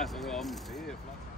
Alltså, om det är flott.